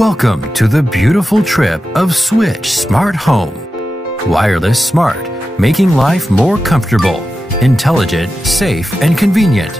Welcome to the beautiful trip of Switch Smart Home. Wireless smart, making life more comfortable, intelligent, safe, and convenient.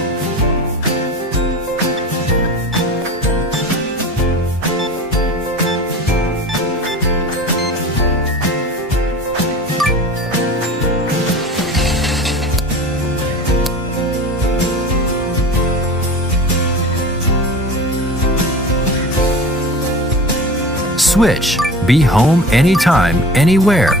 Switch. Be home anytime, anywhere.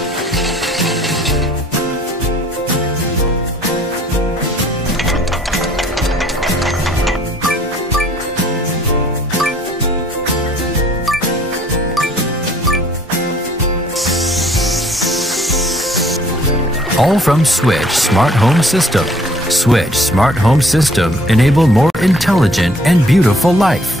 All from Switch Smart Home System. Switch Smart Home System enable more intelligent and beautiful life.